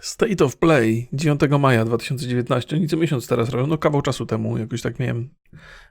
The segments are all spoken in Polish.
State of Play 9 maja 2019, oni co miesiąc teraz robią, no kawał czasu temu, jakoś tak miałem,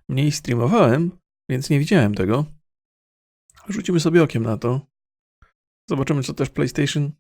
mniej streamowałem, więc nie widziałem tego. Rzucimy sobie okiem na to. Zobaczymy, co też PlayStation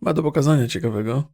ma do pokazania ciekawego.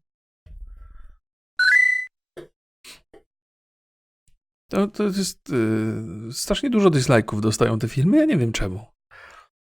To, to jest yy, strasznie dużo dislike'ów dostają te filmy, ja nie wiem czemu.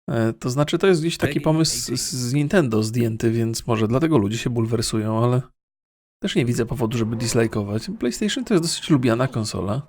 E, To znaczy, to jest gdzieś taki pomysł z, z Nintendo zdjęty, więc może dlatego ludzie się bulwersują, ale też nie widzę powodu, żeby dislike'ować. PlayStation to jest dosyć lubiana konsola.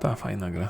Ta fajna gra.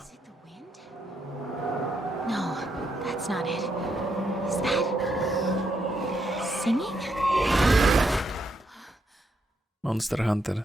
No, that's not it. Is that singing? Monster Hunter.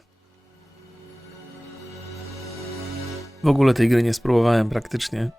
W ogóle tej gry nie spróbowałem praktycznie.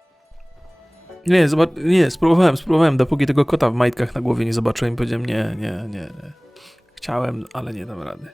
Nie, nie, spróbowałem, spróbowałem, dopóki tego kota w majtkach na głowie nie zobaczyłem i powiedziałem nie, nie, nie, nie. Chciałem, ale nie dam rady.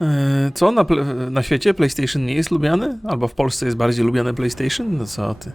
Eee, Co na, na świecie PlayStation nie jest lubiany? Albo w Polsce jest bardziej lubiany PlayStation? No co ty?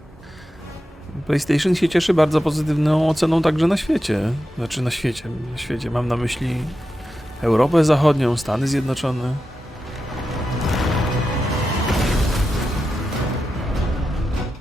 PlayStation się cieszy bardzo pozytywną oceną także na świecie. Znaczy na świecie, na świecie. Mam na myśli Europę Zachodnią, Stany Zjednoczone.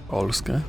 Polskę.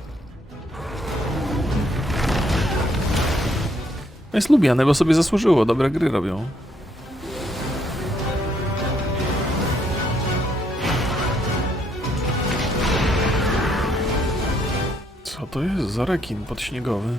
Jest lubiane, bo sobie zasłużyło. Dobre gry robią. To jest za rekin podśniegowy?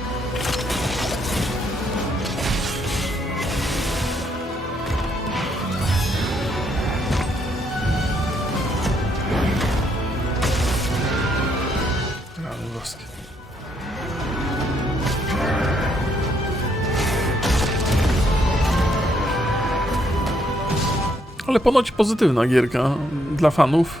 Ale ponoć pozytywna gierka dla fanów.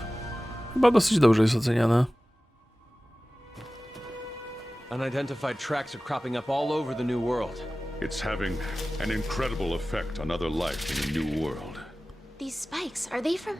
Chyba dosyć dobrze jest oceniana. Unidentified tracks are cropping up all over the New World. It's having an incredible effect on other life in the new world. These spikes, are they from.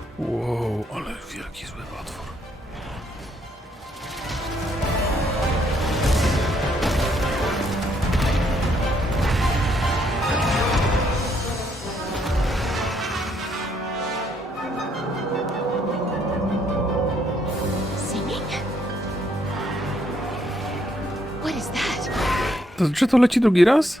To, czy to leci drugi raz?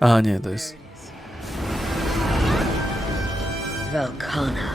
a nie, to jest. Velkana.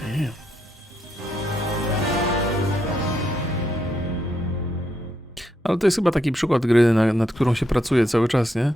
Damn. Ale to jest chyba taki przykład gry, na, nad którą się pracuje cały czas, nie?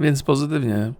Więc pozytywnie.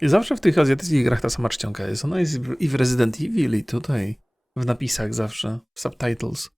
I zawsze w tych azjatyckich grach ta sama czcionka jest. Ona jest i w Resident Evil, i tutaj. W napisach zawsze. W subtitles.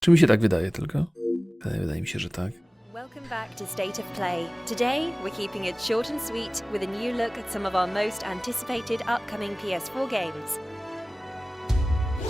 Czy mi się tak wydaje tylko? Wydaje mi się, że tak. Welcome back to State of Play. Today, we're keeping it short and sweet with a new look at some of our most anticipated upcoming PS4 games.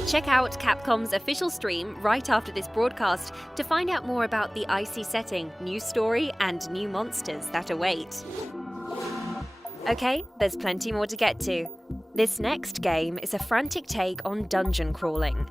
Check out Capcom's official stream right after this broadcast to find out more about the icy setting, new story, and new monsters that await. Okay, there's plenty more to get to. This next game is a frantic take on dungeon crawling.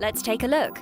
Let's take a look.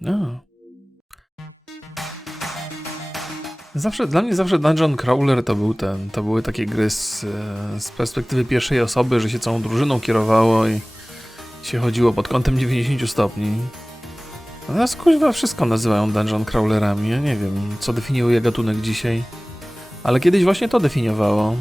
No. Zawsze, dla mnie zawsze Dungeon Crawler to był ten, to były takie gry z, e, z perspektywy pierwszej osoby, że się całą drużyną kierowało i się chodziło pod kątem 90 stopni. A teraz kuźwa wszystko nazywają Dungeon Crawlerami, ja nie wiem, co definiuje gatunek dzisiaj. Ale kiedyś właśnie to definiowało.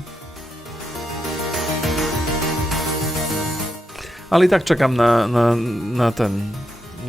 Ale i tak czekam na, na, na ten,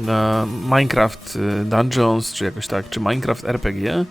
na Minecraft y, Dungeons, czy jakoś tak, czy Minecraft RPG.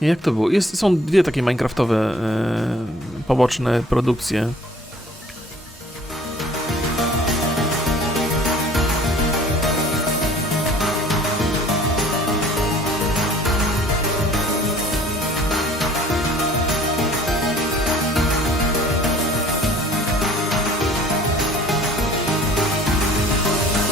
Jak to było? Jest, są dwie takie Minecraftowe y, poboczne produkcje.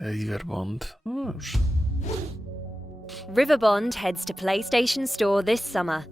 Riverbond. No już. Riverbond heads to PlayStation Store this summer.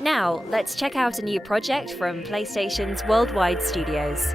Now, let's check out a new project from PlayStation's Worldwide Studios.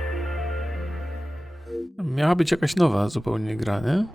Miała być jakaś nowa zupełnie gra, nie?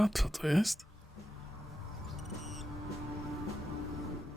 A co to jest?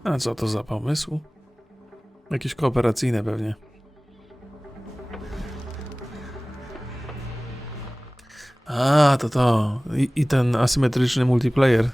A co to za pomysł? Jakieś kooperacyjne pewnie. A, to to. I, I ten asymetryczny multiplayer.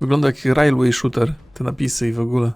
Wygląda jak railway shooter, te napisy i w ogóle.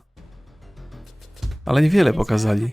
Ale niewiele pokazali.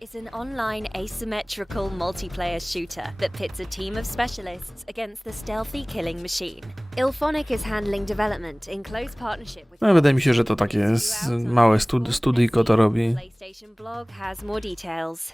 Is an online asymmetrical multiplayer shooter that pits a team of specialists against the stealthy killing machine. Ilphonic is handling development in close partnership with No, wydaje mi się, że to takie s- małe stud studyjko to robi. PlayStation blog has more details.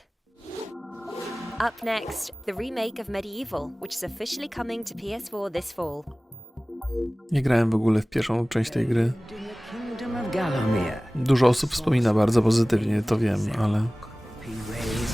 Up next, the remake of Medieval, which is officially coming to PS4 this fall. Nie grałem w ogóle w pierwszą część tej gry. Dużo osób wspomina bardzo pozytywnie, to wiem, ale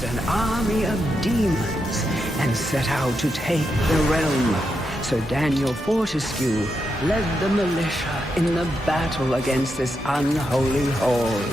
an army of demons and set out to take the realm. Sir Daniel Fortescue led the militia in the battle against this unholy horde.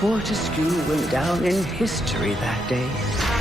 Fortescue went down in history that day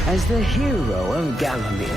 as the hero of Gallowmere.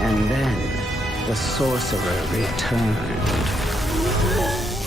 And then the sorcerer returned.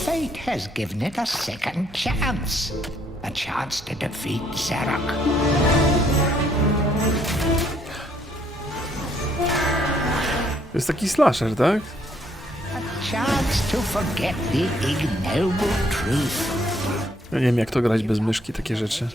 Fate has given it a second chance. A chance to defeat Zarok. To jest taki slasher, tak? Ja nie wiem jak to grać bez myszki, takie rzeczy.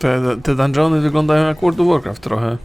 Te, te dungeony wyglądają jak World of Warcraft trochę.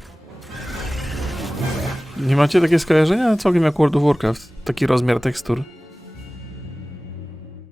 Nie macie takie skojarzenia? Całkiem jak World of Warcraft. Taki rozmiar tekstur.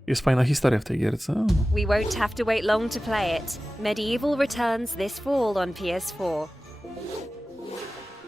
Jest fajna historia w tej gierce. O. We won't have to wait long to play it. Medieval returns this fall on PS4.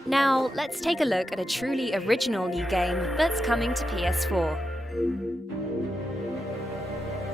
Now, let's take a look at a truly original new game that's coming to PS4.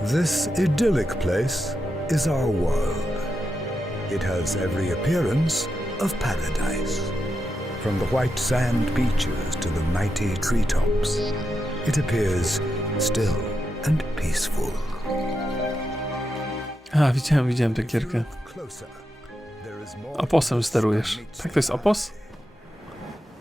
This idyllic place is our world. It has every appearance of paradise. From the white sand beaches to the mighty treetops, it appears still and peaceful. A, widziałem, widziałem tę gierkę. Closer, there is more Oposem sterujesz. Tak, to jest opos?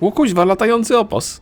Łukuźwa, latający opos.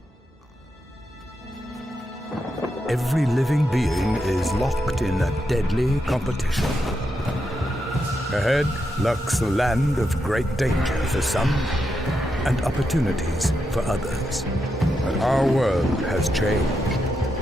Every living being is locked in a deadly competition. Ahead lurks the land of great danger for some and opportunities for others. But our world has changed.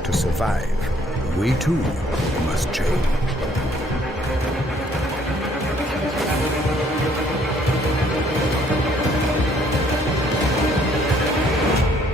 To survive, we too must change.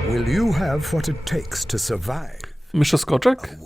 Will you have what it takes to survive? Myszoskoczek?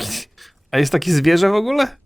A jest takie zwierzę w ogóle?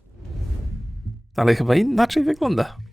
Ale chyba inaczej wygląda.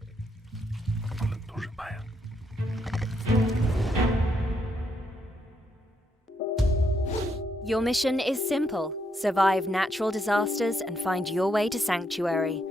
Your mission is simple survive natural disasters and find your way to Sanctuary.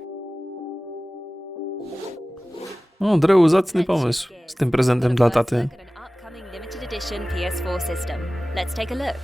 O, Drew, zacny pomysł z tym prezentem dla taty. Look at an upcoming limited edition PS4 system. Let's take a look.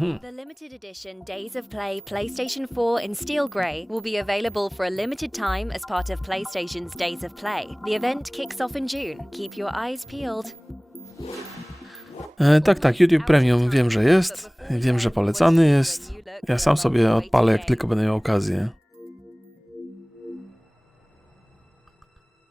Mm-hmm. The limited limited edition Days of Play PlayStation 4 in steel grey will be available for a limited time as part of PlayStation's Days of Play. The event kicks off in June. Keep your eyes peeled. E, tak, tak, YouTube Premium wiem, że jest. Wiem, że polecany jest. Ja sam sobie odpalę, jak tylko będę miał okazję.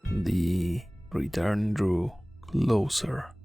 The return drew closer.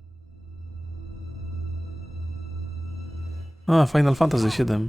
A, Final Fantasy VII.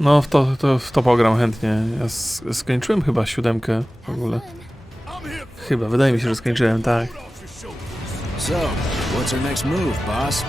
No, w to, to, w to pogram chętnie. Ja skończyłem chyba siódemkę w ogóle. Chyba, wydaje mi się, że skończyłem, tak. Boss?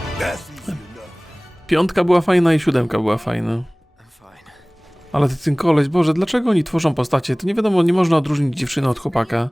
Piątka była fajna i siódemka była fajna. Ale ty, ten koleś, Boże, dlaczego oni tworzą postacie? To nie wiadomo, nie można odróżnić dziewczyny od chłopaka.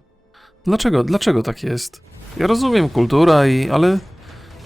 Dlaczego? Dlaczego tak jest? Ja rozumiem kultura i... ale...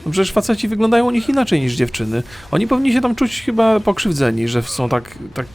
No przecież faceci wyglądają u nich inaczej niż dziewczyny. Oni powinni się tam czuć chyba pokrzywdzeni, że są tak... tak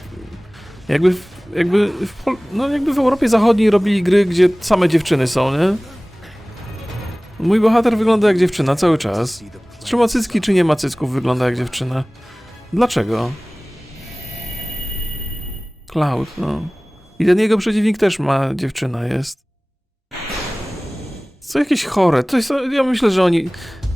jakby... jakby... W, no jakby w Europie Zachodniej robili gry, gdzie same dziewczyny są, nie? Mój bohater wygląda jak dziewczyna cały czas. Czy ma cycki, czy nie ma cycków, wygląda jak dziewczyna. Dlaczego? Cloud, no. I ten jego przeciwnik też ma dziewczyna, jest. Co jakieś chore. To jest, ja myślę, że oni...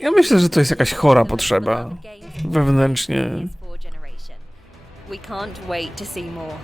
Ja myślę, że to jest jakaś chora potrzeba. Wewnętrznie. PS4 generation. We can't wait to see more.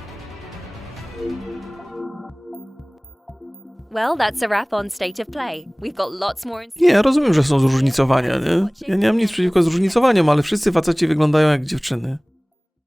Well, that's a wrap on State of Play. We've got lots more in Nie, ja rozumiem, że są zróżnicowania, nie? Ja nie mam nic przeciwko zróżnicowaniom, ale wszyscy faceci wyglądają jak dziewczyny.